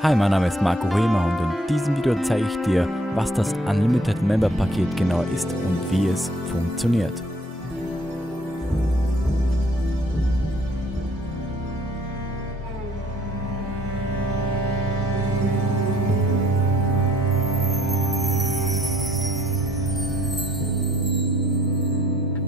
Hi, mein Name ist Marco Rehmer und in diesem Video zeige ich dir, was das Unlimited Member Paket genau ist und wie es funktioniert.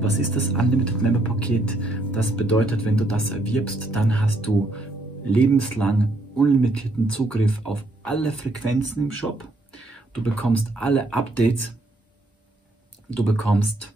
Was ist das Unlimited Member Paket? Das bedeutet, wenn du das erwirbst, dann hast du lebenslang unlimitierten Zugriff auf alle Frequenzen im Shop. Du bekommst alle Updates. Du bekommst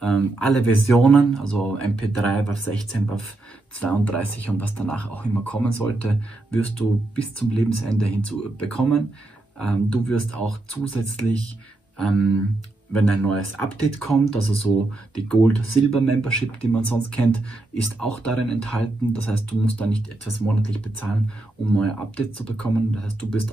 ähm, alle Versionen, also MP3, WAV 16, WAV 32 und was danach auch immer kommen sollte, wirst du bis zum Lebensende hinzu bekommen. Ähm, du wirst auch zusätzlich ähm, wenn ein neues Update kommt, also so die Gold-Silber-Membership, die man sonst kennt, ist auch darin enthalten. Das heißt, du musst da nicht etwas monatlich bezahlen, um neue Updates zu bekommen. Das heißt, du bist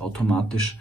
automatisch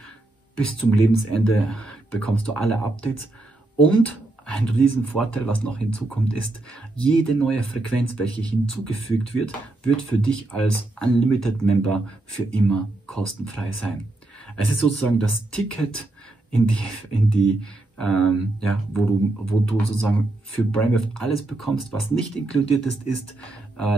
bis zum Lebensende bekommst du alle Updates. Und ein riesen Vorteil, was noch hinzukommt, ist, jede neue Frequenz, welche hinzugefügt wird, wird für dich als Unlimited Member für immer kostenfrei sein. Es ist sozusagen das Ticket in die, in die ähm, ja, wo du, wo du sozusagen für Brainwave alles bekommst. Was nicht inkludiert ist, ist äh,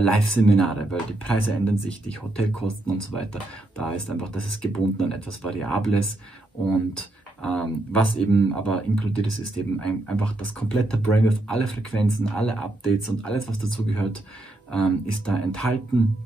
Live-Seminare, weil die Preise ändern sich, die Hotelkosten und so weiter. Da ist einfach, das ist gebunden an etwas Variables und ähm, was eben aber inkludiert ist, ist eben ein, einfach das komplette Brainwave, alle Frequenzen, alle Updates und alles, was dazugehört, ähm, ist da enthalten.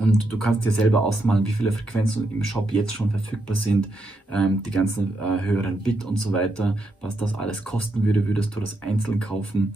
Und du kannst dir selber ausmalen, wie viele Frequenzen im Shop jetzt schon verfügbar sind, ähm, die ganzen äh, höheren Bit und so weiter, was das alles kosten würde, würdest du das einzeln kaufen.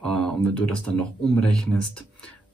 Äh, und wenn du das dann noch umrechnest,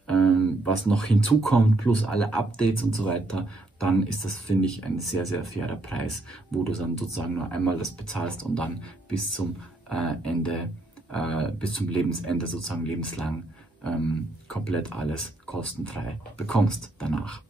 ähm, was noch hinzukommt, plus alle Updates und so weiter, dann ist das, finde ich, ein sehr, sehr fairer Preis, wo du dann sozusagen nur einmal das bezahlst und dann bis zum äh, Ende, äh, bis zum Lebensende sozusagen lebenslang ähm, komplett alles kostenfrei bekommst danach.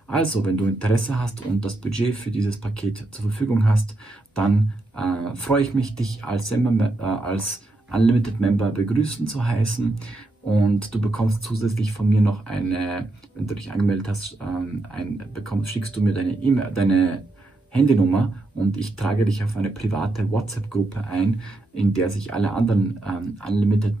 Also, wenn du Interesse hast und das Budget für dieses Paket zur Verfügung hast, dann äh, freue ich mich, dich als, äh, als Unlimited Member begrüßen zu heißen. Und du bekommst zusätzlich von mir noch eine, wenn du dich angemeldet hast, ähm, ein, bekommst, schickst du mir deine E-Mail, deine Handynummer und ich trage dich auf eine private WhatsApp-Gruppe ein, in der sich alle anderen ähm, Unlimited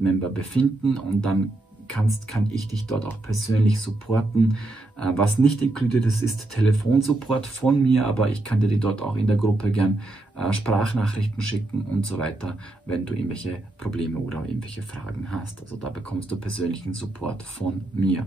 Member befinden und dann kannst, kann ich dich dort auch persönlich supporten. Äh, was nicht inkludiert ist, ist Telefonsupport von mir, aber ich kann dir dort auch in der Gruppe gern äh, Sprachnachrichten schicken und so weiter, wenn du irgendwelche Probleme oder irgendwelche Fragen hast. Also da bekommst du persönlichen Support von mir.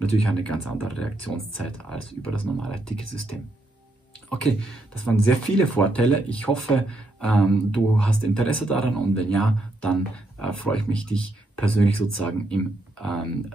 Natürlich eine ganz andere Reaktionszeit als über das normale Ticketsystem. Okay, das waren sehr viele Vorteile. Ich hoffe, ähm, du hast Interesse daran und wenn ja, dann äh, freue ich mich, dich persönlich sozusagen im ähm,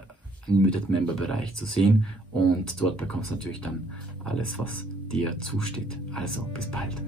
Unlimited Member Bereich zu sehen und dort bekommst du natürlich dann alles, was dir zusteht. Also bis bald.